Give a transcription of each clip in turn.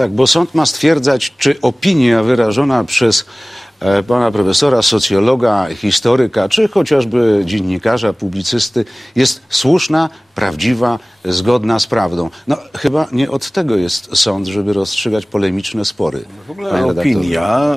Tak, bo sąd ma stwierdzać, czy opinia wyrażona przez e, pana profesora, socjologa, historyka, czy chociażby dziennikarza, publicysty jest słuszna, prawdziwa, zgodna z prawdą. No chyba nie od tego jest sąd, żeby rozstrzygać polemiczne spory. W ogóle opinia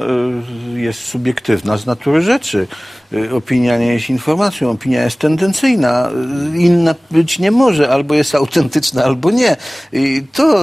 y, jest subiektywna z natury rzeczy. Y, Opinia nie jest informacją, opinia jest tendencyjna. Y, Inna być nie może, albo jest autentyczna, albo nie. I to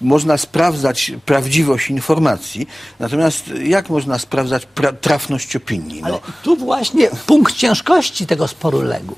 można sprawdzać prawdziwość informacji, natomiast jak można sprawdzać pra- trafność opinii? Ale No, tu właśnie punkt ciężkości tego sporu legł.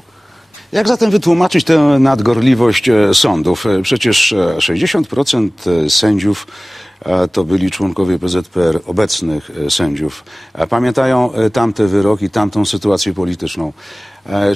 Jak zatem wytłumaczyć tę nadgorliwość e, sądów? E, Przecież e, 60% sędziów e, to byli członkowie PZPR, obecnych sędziów. Pamiętają tamte wyroki, tamtą sytuację polityczną.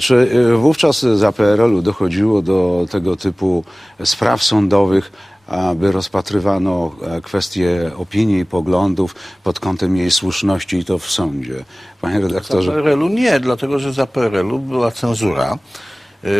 Czy wówczas za PRL-u dochodziło do tego typu spraw sądowych, aby rozpatrywano kwestie opinii i poglądów pod kątem jej słuszności i to w sądzie? Panie Za redaktorze. PRL-u nie, dlatego że za PRL-u była cenzura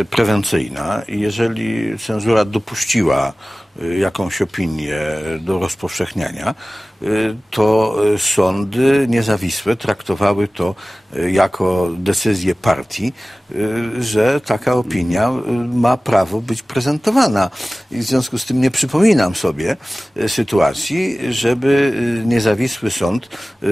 prewencyjna i jeżeli cenzura dopuściła y, jakąś opinię do rozpowszechniania, y, to y, sądy niezawisłe traktowały to y, jako decyzję partii, y, że taka opinia y, ma prawo być prezentowana. I w związku z tym nie przypominam sobie y, sytuacji, żeby y, niezawisły sąd, y,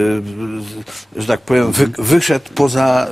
y, że tak powiem, wy, wyszedł poza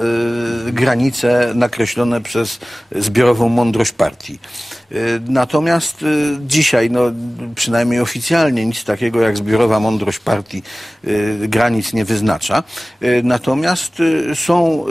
y, granice nakreślone przez zbiorową mądrość partii. Y, Natomiast y, dzisiaj, no, przynajmniej oficjalnie, nic takiego jak zbiorowa mądrość partii y, granic nie wyznacza. Natomiast są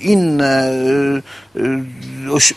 inne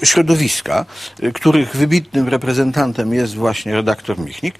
środowiska, których wybitnym reprezentantem jest właśnie redaktor Michnik,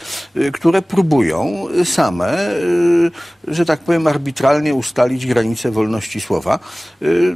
które próbują same, że tak powiem, arbitralnie ustalić granice wolności słowa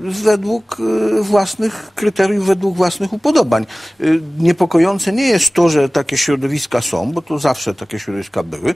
według własnych kryteriów, według własnych upodobań. Y, Niepokojące nie jest to, że takie środowiska są, bo to zawsze takie środowiska były.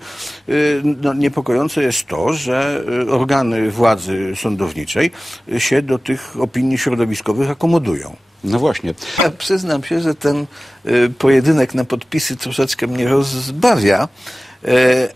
Y, No, niepokojące jest to, że y, organy władzy sądowniczej się do tych opinii środowiskowych akomodują. No właśnie. Ja przyznam się, że ten y, pojedynek na podpisy troszeczkę mnie rozbawia,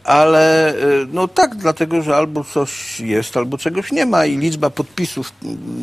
ale y, no tak, dlatego, że albo coś jest, albo czegoś nie ma i liczba podpisów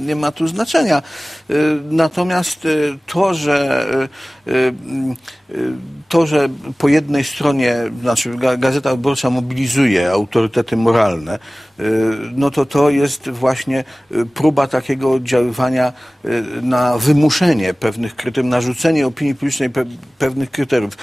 nie ma tu znaczenia. Y, Natomiast to, że to, że po jednej stronie, znaczy Ga- Gazeta Wyborcza mobilizuje autorytety moralne, no to to jest właśnie próba takiego oddziaływania na wymuszenie pewnych kryteriów, narzucenie opinii publicznej pe pewnych kryteriów.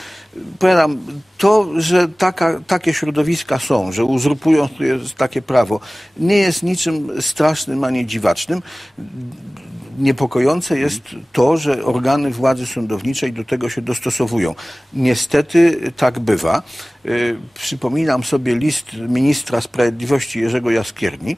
Powiadam, to, że taka, takie środowiska są, że uzurpują takie prawo, nie jest niczym strasznym ani dziwacznym niepokojące jest to, że organy władzy sądowniczej do tego się dostosowują. Niestety tak bywa. Y, Przypominam sobie list ministra sprawiedliwości Jerzego Jaskierni,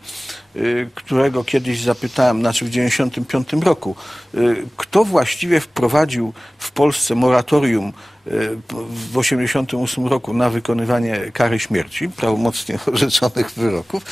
y, którego kiedyś zapytałem, znaczy w 1995 roku, y, kto właściwie wprowadził w Polsce moratorium w 1988 roku na wykonywanie kary śmierci, prawomocnie orzeczonych wyroków,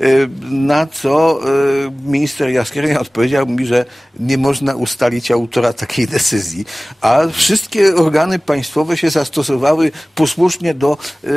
y, na co y, minister Jaskiernia odpowiedział mi, że nie można ustalić autora takiej decyzji, a wszystkie organy państwowe się zastosowały posłusznie do y,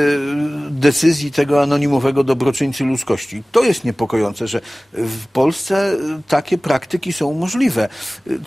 decyzji tego anonimowego dobroczyńcy ludzkości. To jest niepokojące, że w Polsce takie praktyki są możliwe,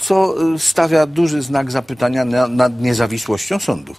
co stawia duży znak zapytania na- nad niezawisłością sądów,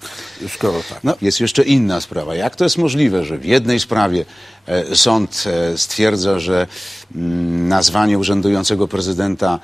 skoro tak. No, jest jeszcze inna sprawa. Jak to jest możliwe, że w jednej sprawie e, sąd e, stwierdza, że mm, nazwanie urzędującego prezydenta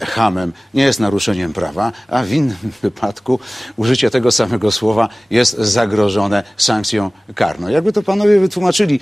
hamem nie jest naruszeniem prawa, a w innym wypadku użycie tego samego słowa jest zagrożone sankcją karną. Jakby to panowie wytłumaczyli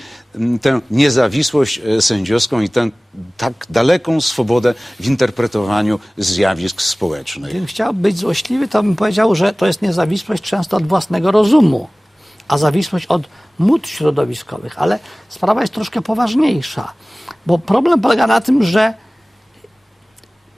tę niezawisłość e, sędziowską i tę tak daleką swobodę w interpretowaniu zjawisk społecznych? Gdybym chciał być złośliwy, to bym powiedział, że to jest niezawisłość często od własnego rozumu, a zawisłość od mód środowiskowych. Ale sprawa jest troszkę poważniejsza, bo problem polega na tym, że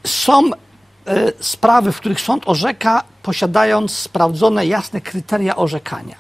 są e, sprawy, w których sąd orzeka, posiadając sprawdzone, jasne kryteria orzekania.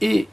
I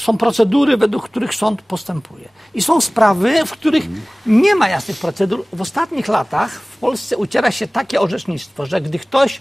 są procedury, według których sąd postępuje. I są sprawy, w których nie ma jasnych procedur. W ostatnich latach w Polsce uciera się takie orzecznictwo, że gdy ktoś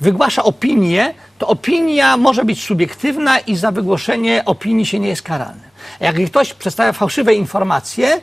wygłasza opinię, to opinia może być subiektywna i za wygłoszenie opinii się nie jest karany. A jak ktoś przedstawia fałszywe informacje,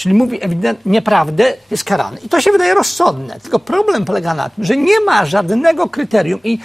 czyli mówi ewidentnie nieprawdę, jest karany. I to się wydaje rozsądne. Tylko problem polega na tym, że nie ma żadnego kryterium i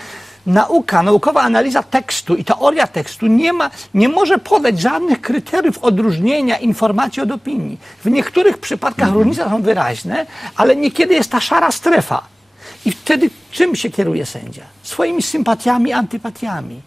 nauka, naukowa analiza tekstu i teoria tekstu nie, ma, nie może podać żadnych kryteriów odróżnienia informacji od opinii. W niektórych przypadkach różnice są wyraźne, ale niekiedy jest ta szara strefa. I wtedy czym się kieruje sędzia? Swoimi sympatiami, antypatiami.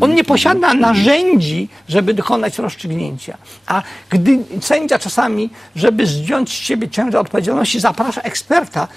On nie posiada narzędzi, żeby dokonać rozstrzygnięcia. A gdy sędzia czasami, żeby zdjąć z siebie ciężar odpowiedzialności, zaprasza eksperta,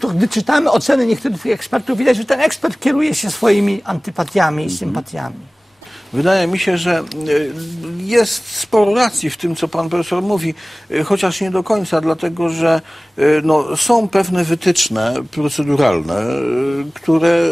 to gdy czytamy oceny niektórych ekspertów, widać, że ten ekspert kieruje się swoimi antypatiami i sympatiami. Wydaje mi się, że y, jest sporo racji w tym, co pan profesor mówi, y, chociaż nie do końca, dlatego że y, no, są pewne wytyczne proceduralne, które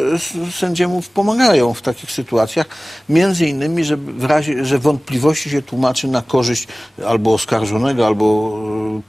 sędziemu pomagają w takich sytuacjach. Między innymi, że w razie, że wątpliwości się tłumaczy na korzyść albo oskarżonego, albo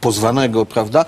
pozwanego, prawda?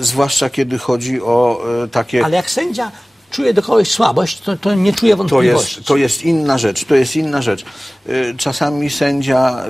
Zwłaszcza kiedy chodzi o takie Ale jak sędzia czuje do kogoś słabość, to, to nie czuje to wątpliwości. jest, to jest inna rzecz, to jest inna rzecz. Y, Czasami sędzia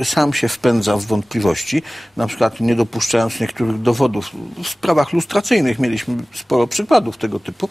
y, sam się wpędza w wątpliwości, na przykład nie dopuszczając niektórych dowodów. W sprawach lustracyjnych mieliśmy sporo przykładów tego typu,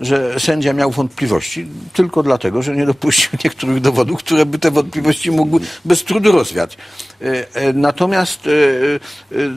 że sędzia miał wątpliwości tylko dlatego, że nie dopuścił niektórych dowodów, które by te wątpliwości mogły bez trudu rozwiać. Y, Natomiast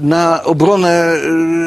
na obronę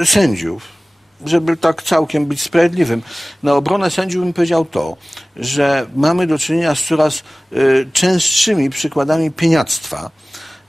sędziów, żeby tak całkiem być sprawiedliwym, na obronę sędziów bym powiedział to, że mamy do czynienia z coraz y, częstszymi przykładami pieniactwa,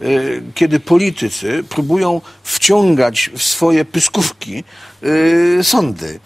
y, kiedy politycy próbują wciągać w swoje pyskówki y, sądy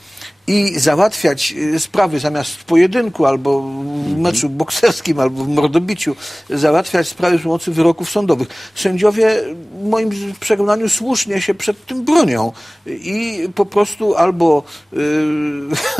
i załatwiać y, sprawy zamiast w pojedynku albo w meczu bokserskim albo w mordobiciu, załatwiać sprawy z pomocy wyroków sądowych. Sędziowie w moim przekonaniu słusznie się przed tym bronią i po prostu albo y,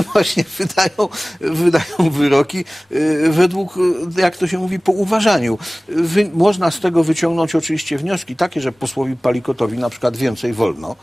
właśnie wydają, wydają wyroki y, według, y, jak to się mówi, po uważaniu. Wy, można z tego wyciągnąć oczywiście wnioski takie, że posłowi Palikotowi na przykład więcej wolno,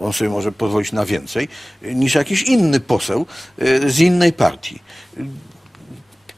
on sobie może pozwolić na więcej, niż jakiś inny poseł y, z innej partii.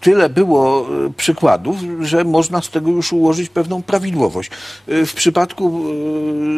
Tyle było y, przykładów, że można z tego już ułożyć pewną prawidłowość. Y, W przypadku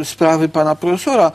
sprawy pana profesora,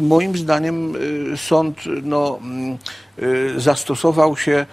moim zdaniem sąd no, mm, zastosował się,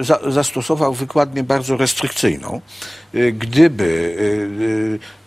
y, za, zastosował wykładnię bardzo restrykcyjną. Y, Gdyby y,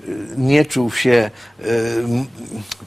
y, y, nie czuł się, y,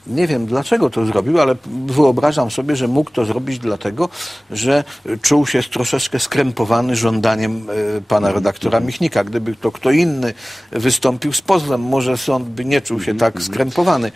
nie wiem dlaczego to zrobił, ale wyobrażam sobie, że mógł to zrobić dlatego, że czuł się troszeczkę skrępowany żądaniem y, pana redaktora Michnika. Gdyby to kto inny wystąpił z pozwem, może sąd by nie czuł się tak skrępowany.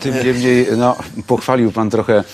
Tym niemniej, no, pochwalił pan trochę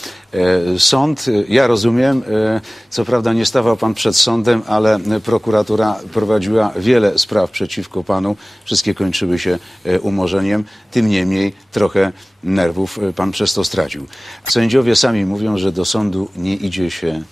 sąd. Ja rozumiem, e, co prawda nie stawał pan przed sądem, ale prokuratura prowadziła wiele spraw przeciwko panu. Wszystkie kończyły się e, umorzeniem. Tym niemniej trochę nerwów e, pan przez to stracił. Sędziowie sami mówią, że do sądu nie idzie się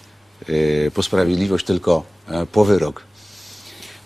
e, po sprawiedliwość, tylko e, po wyrok.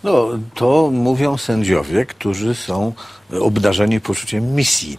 No, to mówią sędziowie, którzy są obdarzeni poczuciem misji.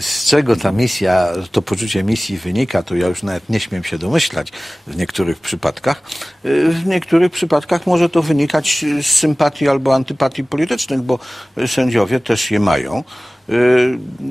Z czego ta misja, to poczucie misji wynika, to ja już nawet nie śmiem się domyślać w niektórych przypadkach. W niektórych przypadkach może to wynikać z sympatii albo antypatii politycznych, bo sędziowie też je mają.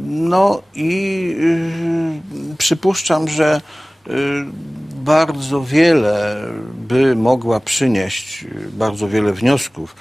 No i y, przypuszczam, że y, bardzo wiele by mogła przynieść, bardzo wiele wniosków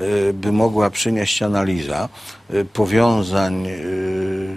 y, by mogła przynieść analiza y, powiązań y,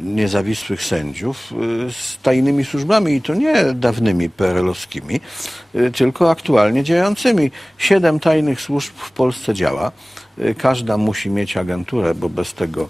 niezawisłych sędziów z tajnymi służbami i to nie dawnymi PRL-owskimi, tylko aktualnie działającymi. Siedem tajnych służb w Polsce działa. Y, Każda musi mieć agenturę, bo bez tego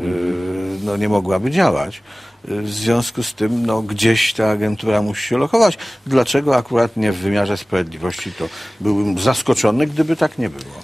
y, no, nie mogłaby działać. Y, W związku z tym no, gdzieś ta agentura musi się lokować. Dlaczego akurat nie w wymiarze sprawiedliwości, to byłbym zaskoczony, gdyby tak nie było.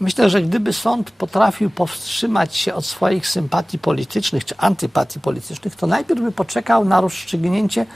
Myślę, że gdyby sąd potrafił powstrzymać się od swoich sympatii politycznych czy antypatii politycznych, to najpierw by poczekał na rozstrzygnięcie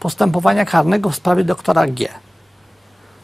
postępowania karnego w sprawie doktora G.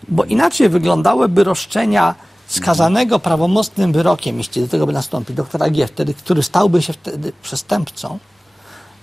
Bo inaczej wyglądałyby roszczenia skazanego prawomocnym wyrokiem, jeśli do tego by nastąpił, doktora G, wtedy, który stałby się wtedy przestępcą,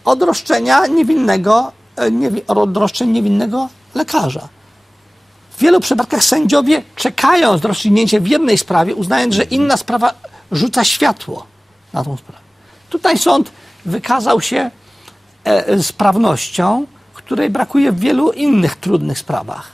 od roszczenia niewinnego, e, niewi, od niewinnego lekarza. w wielu przypadkach sędziowie czekają z rozstrzygnięciem w jednej sprawie, uznając, że inna sprawa rzuca światło na tą sprawę. Tutaj sąd wykazał się e, sprawnością, której brakuje w wielu innych trudnych sprawach.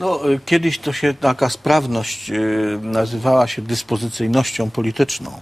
No, y, kiedyś to się taka sprawność y, nazywała się dyspozycyjnością polityczną.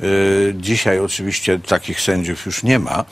Y, Dzisiaj oczywiście takich sędziów już nie ma,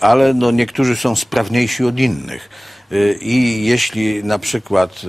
ale no niektórzy są sprawniejsi od innych. I jeśli na przykład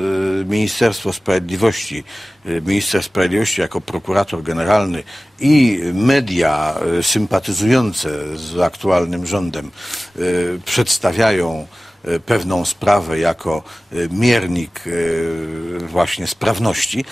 Ministerstwo Sprawiedliwości, minister sprawiedliwości jako prokurator generalny i media sympatyzujące z aktualnym rządem przedstawiają pewną sprawę jako y, miernik y, właśnie sprawności,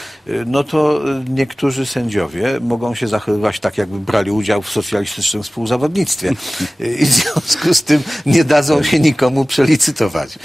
no to niektórzy sędziowie mogą się zachowywać tak, jakby brali udział w socjalistycznym współzawodnictwie i w związku z tym nie dadzą się nikomu przelicytować.